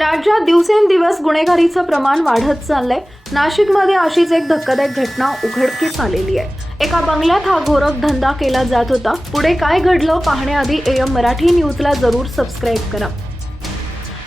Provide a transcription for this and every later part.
राज्यात दिवसेंदिवस गुन्हेगारीचं प्रमाण वाढत चाललंय. नाशिकमध्ये अशीच एक धक्कादायक घटना उघडकीस आलेली आहे. एका बंगल्यात हा घोरक धंदा केला जात होता. पुढे काय घडलं पाहण्याआधी एम मराठी न्यूजला जरूर सबस्क्राईब करा.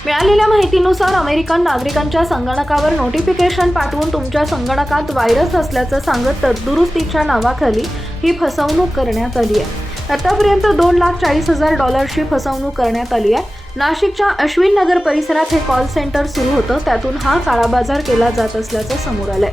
मिळालेल्या माहितीनुसार अमेरिकन नागरिकांच्या संगणकावर नोटिफिकेशन पाठवून तुमच्या संगणकात व्हायरस असल्याचं सांगत तंदुरुस्तीच्या नावाखाली ही फसवणूक करण्यात आली आहे. आतापर्यंत दोन लाख चाळीस हजार डॉलरची फसवणूक करण्यात आली आहे. नाशिकच्या अश्विन नगर परिसरात हे कॉल सेंटर सुरू होतं. त्यातून हा काळाबाजार केला जात असल्याचं समोर आलंय.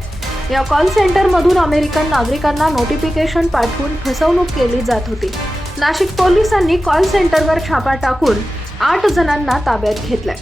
या कॉल सेंटरमधून अमेरिकन नागरिकांना नोटिफिकेशन पाठवून फसवणूक केली जात होती. नाशिक पोलिसांनी कॉल सेंटरवर छापा टाकून आठ जणांना ताब्यात घेतलंय.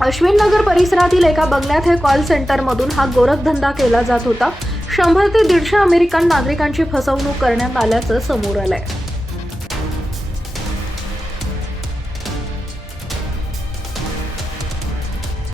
अश्विन नगर परिसरातील एका बंगल्यात हे कॉल सेंटरमधून हा गोरखधंदा केला जात होता. शंभर ते दीडशे अमेरिकन नागरिकांची फसवणूक करण्यात आल्याचं समोर आलंय.